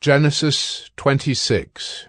Genesis 26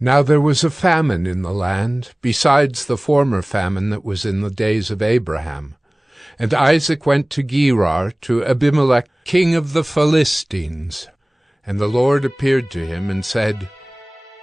Now there was a famine in the land, besides the former famine that was in the days of Abraham. And Isaac went to Gerar, to Abimelech, king of the Philistines. And the Lord appeared to him and said,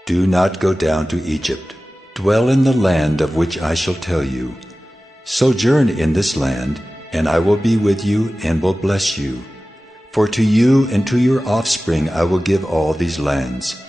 Do not go down to Egypt. Dwell in the land of which I shall tell you. Sojourn in this land, and I will be with you and will bless you. For to you and to your offspring I will give all these lands,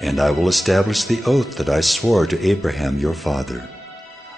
and I will establish the oath that I swore to Abraham your father.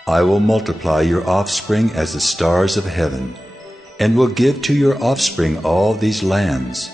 I will multiply your offspring as the stars of heaven, and will give to your offspring all these lands.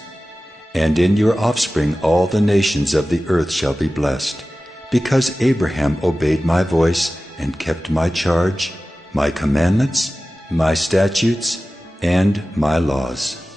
And in your offspring all the nations of the earth shall be blessed, because Abraham obeyed my voice and kept my charge, my commandments, my statutes, and my laws.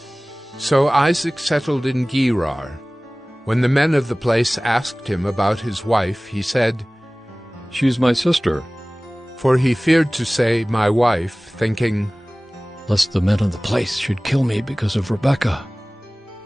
So Isaac settled in Gerar. When the men of the place asked him about his wife, he said, She's my sister. For he feared to say, My wife, thinking, Lest the men of the place should kill me because of Rebekah.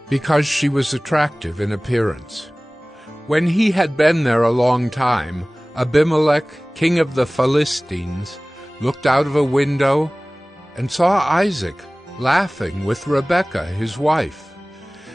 Because she was attractive in appearance. When he had been there a long time, Abimelech, king of the Philistines, looked out of a window and saw Isaac laughing with Rebekah his wife.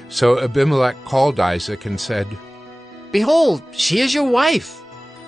So Abimelech called Isaac and said, Behold, she is your wife.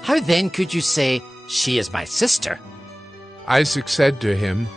How then could you say, She is my sister? Isaac said to him,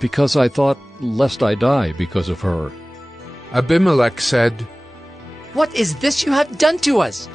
Because I thought, lest I die because of her. Abimelech said, What is this you have done to us?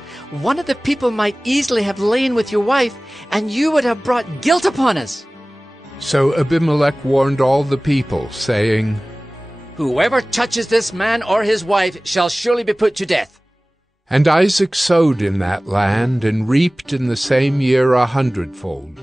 One of the people might easily have lain with your wife, and you would have brought guilt upon us. So Abimelech warned all the people, saying, Whoever touches this man or his wife shall surely be put to death. And Isaac sowed in that land, and reaped in the same year a hundredfold.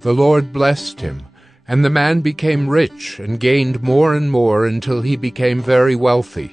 The Lord blessed him, and the man became rich, and gained more and more until he became very wealthy.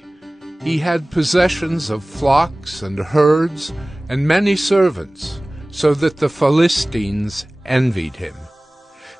He had possessions of flocks and herds, and many servants, so that the Philistines envied him.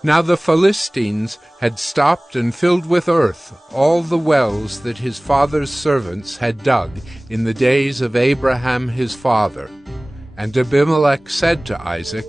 Now the Philistines had stopped and filled with earth all the wells that his father's servants had dug in the days of Abraham his father. And Abimelech said to Isaac,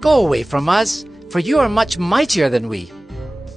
Go away from us, for you are much mightier than we.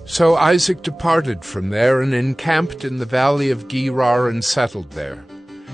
So Isaac departed from there and encamped in the valley of Gerar and settled there.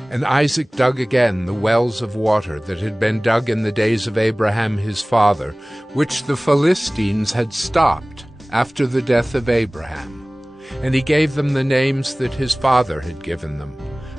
And Isaac dug again the wells of water that had been dug in the days of Abraham his father, which the Philistines had stopped after the death of Abraham. And he gave them the names that his father had given them.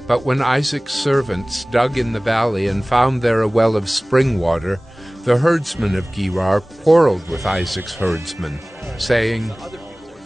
But when Isaac's servants dug in the valley and found there a well of spring water, the herdsmen of Gerar quarreled with Isaac's herdsmen, saying,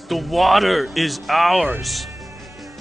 The water is ours.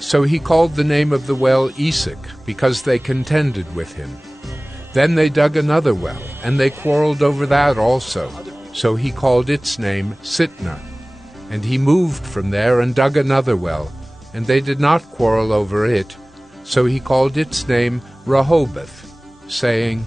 So he called the name of the well Esek, because they contended with him. Then they dug another well, and they quarreled over that also. So he called its name Sitnah. And he moved from there and dug another well, and they did not quarrel over it. So he called its name Rehoboth, saying,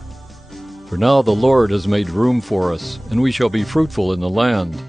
For now the Lord has made room for us, and we shall be fruitful in the land.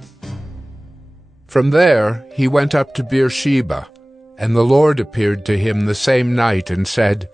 From there he went up to Beersheba. And the Lord appeared to him the same night and said,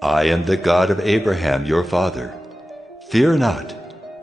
I am the God of Abraham your father. Fear not,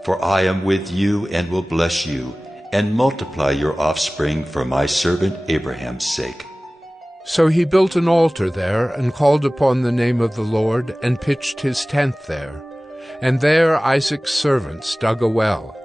for I am with you and will bless you, and multiply your offspring for my servant Abraham's sake. So he built an altar there, and called upon the name of the Lord, and pitched his tent there. And there Isaac's servants dug a well.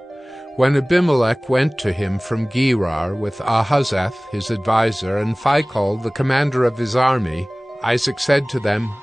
When Abimelech went to him from Gerar with Ahuzzath his adviser and Phicol the commander of his army, Isaac said to them,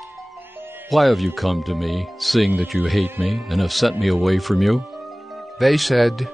Why have you come to me, seeing that you hate me and have sent me away from you? They said,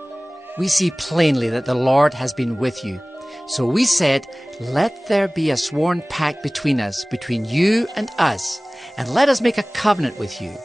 We see plainly that the Lord has been with you. So we said, Let there be a sworn pact between us, between you and us, and let us make a covenant with you,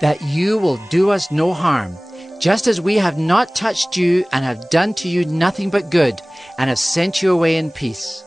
that you will do us no harm just as we have not touched you and have done to you nothing but good, and have sent you away in peace.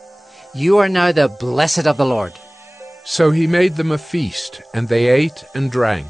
You are now the blessed of the Lord. So he made them a feast, and they ate and drank.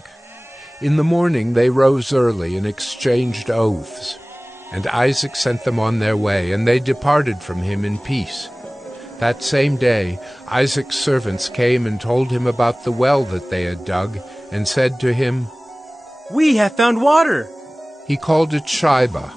In the morning they rose early and exchanged oaths. And Isaac sent them on their way, and they departed from him in peace. That same day Isaac's servants came and told him about the well that they had dug, and said to him, We have found water. He called it Shibah.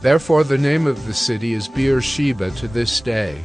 Therefore the name of the city is Beersheba to this day.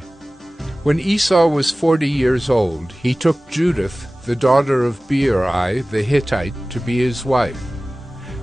When Esau was forty years old, he took Judith, the daughter of Beeri the Hittite, to be his wife,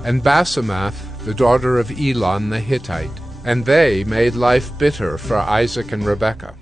and Basemath, the daughter of Elon the Hittite, and they made life bitter for Isaac and Rebekah.